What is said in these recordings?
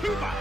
出吧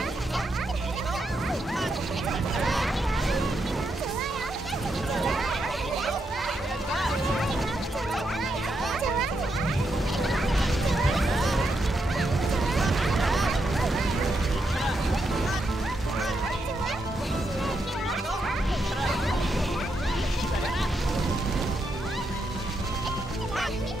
Yeah.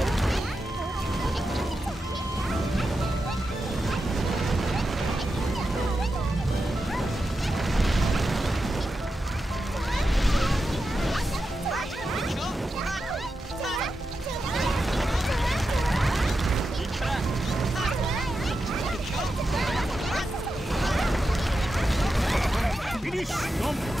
Toma!